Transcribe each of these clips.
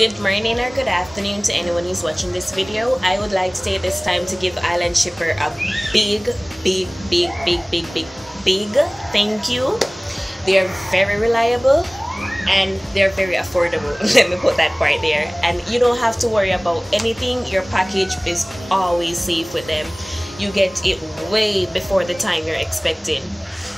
Good morning or good afternoon to anyone who's watching this video. I would like to take this time to give Island Shipper a big, big, big, big, big, big, big thank you. They are very reliable and they're very affordable. Let me put that part there. And you don't have to worry about anything. Your package is always safe with them. You get it way before the time you're expecting.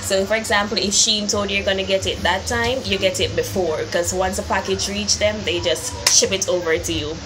So, for example, if Shein told you you're gonna get it that time, you get it before because once the package reach them, they just ship it over to you,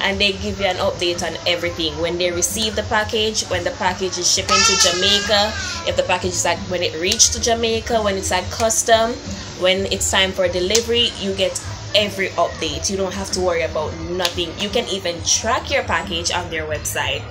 and they give you an update on everything when they receive the package, when the package is shipping to Jamaica, if the package is at when it reached to Jamaica, when it's at custom, when it's time for delivery, you get every update. You don't have to worry about nothing. You can even track your package on their website.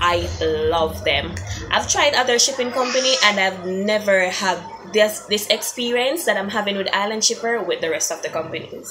I love them. I've tried other shipping company and I've never had this this experience that I'm having with Island Shipper with the rest of the companies.